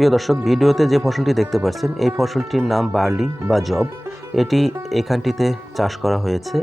প্রিয় দর্শক, ভিডিওতে যে ফসলটি দেখতে পাচ্ছেন, এই ফসলটির নাম বার্লি বা জব। এটি এখানটিতে চাষ করা হয়েছে।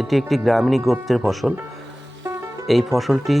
এটি একটি গ্রামীণ গোত্রের ফসল। এই ফসলটি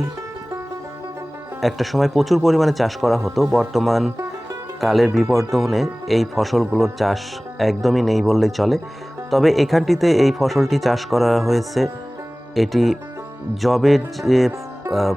একটা সময় প্রচুর পরিমাণে চাষ করা হতো। বর্তমান কালের বিবর্তনে এই ফসলগুলোর চাষ একদমই নেই বললেই চলে। তবে এখানটিতে এই ফসলটি চাষ করা হয়েছে। এটি জবের যে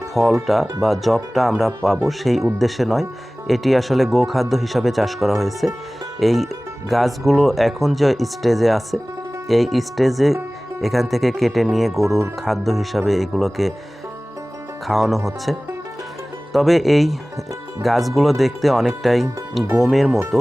ফলটা বা জবটা আমরা পাবো সেই উদ্দেশ্যে নয়। এটি আসলে গোখাদ্য হিসাবে চাষ করা হয়েছে। এই গাছগুলো এখন যে স্টেজে আছে, এই স্টেজে এখান থেকে কেটে নিয়ে গরুর খাদ্য হিসাবে এগুলোকে খাওয়ানো হচ্ছে। তবে এই গাছগুলো দেখতে অনেকটাই গমের মতো,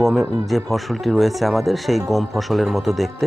গমে যে ফসলটি রয়েছে আমাদের, সেই গম ফসলের মতো দেখতে।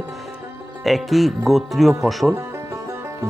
একই গোত্রীয় ফসল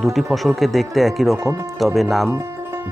দুটি ফসলকে দেখতে একই রকম তবে নাম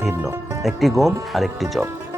ভিন্ন। একটি গম আর একটি জব।